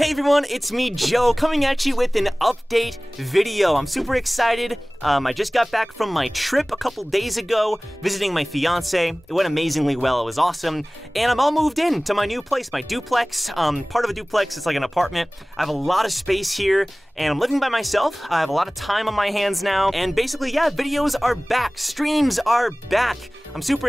Hey everyone, it's me, Joe, coming at you with an update video. I'm super excited. Um, I just got back from my trip a couple days ago, visiting my fiance. It went amazingly well, it was awesome. And I'm all moved in to my new place, my duplex. Um, part of a duplex, it's like an apartment. I have a lot of space here, and I'm living by myself. I have a lot of time on my hands now. And basically, yeah, videos are back, streams are back. I'm super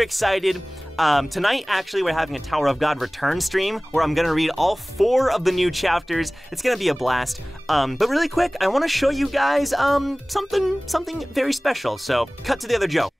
excited. Um, tonight, actually, we're having a Tower of God return stream where I'm gonna read all four of the new chapters. It's gonna be a blast. Um, but really quick, I wanna show you guys um, something, something very special. So, cut to the other Joe.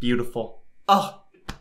Beautiful. Oh,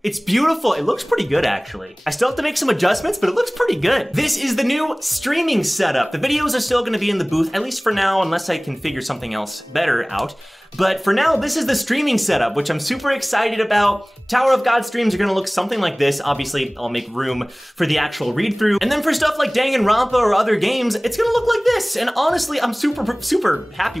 it's beautiful. It looks pretty good, actually. I still have to make some adjustments, but it looks pretty good. This is the new streaming setup. The videos are still gonna be in the booth, at least for now, unless I can figure something else better out. But for now, this is the streaming setup, which I'm super excited about. Tower of God streams are gonna look something like this. Obviously, I'll make room for the actual read through. And then for stuff like Danganronpa or other games, it's gonna look like this. And honestly, I'm super, super happy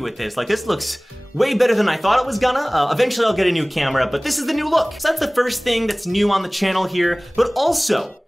with this. Like this looks way better than I thought it was gonna. Uh, eventually I'll get a new camera, but this is the new look. So that's the first thing that's new on the channel here, but also,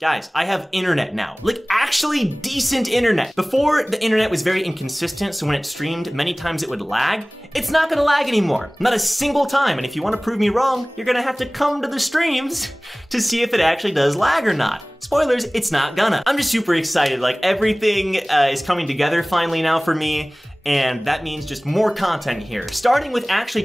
Guys, I have internet now. Like, actually decent internet. Before, the internet was very inconsistent, so when it streamed, many times it would lag. It's not gonna lag anymore. Not a single time. And if you wanna prove me wrong, you're gonna have to come to the streams to see if it actually does lag or not. Spoilers, it's not gonna. I'm just super excited. Like, everything uh, is coming together finally now for me and that means just more content here. Starting with actually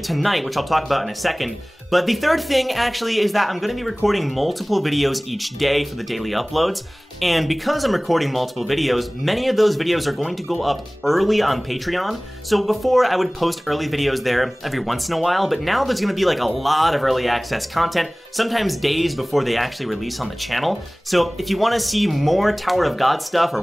tonight, which I'll talk about in a second, but the third thing actually is that I'm gonna be recording multiple videos each day for the daily uploads. And because I'm recording multiple videos, many of those videos are going to go up early on Patreon. So before I would post early videos there every once in a while, but now there's gonna be like a lot of early access content, sometimes days before they actually release on the channel. So if you wanna see more Tower of God stuff or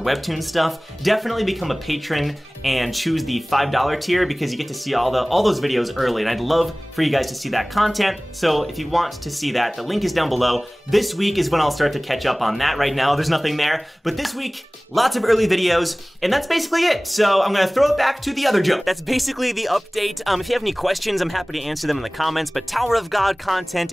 Webtoon stuff, definitely become a patron and choose the $5 tier because you get to see all the all those videos early and I'd love for you guys to see that content. So if you want to see that, the link is down below. This week is when I'll start to catch up on that right now. There's nothing there, but this week, lots of early videos and that's basically it. So I'm gonna throw it back to the other Joe. That's basically the update. Um, if you have any questions, I'm happy to answer them in the comments, but Tower of God content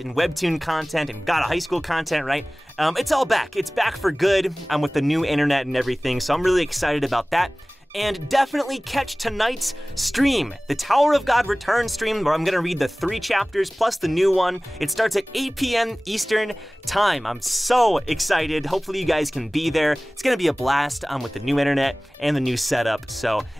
and Webtoon content and God of High School content, right? Um, it's all back. It's back for good. I'm with the new internet and everything, so I'm really excited about that and definitely catch tonight's stream, the Tower of God Return stream, where I'm gonna read the three chapters plus the new one. It starts at 8 p.m. Eastern time. I'm so excited. Hopefully you guys can be there. It's gonna be a blast um, with the new internet and the new setup, so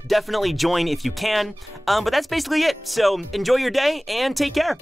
definitely join if you can. Um, but that's basically it. So enjoy your day and take care.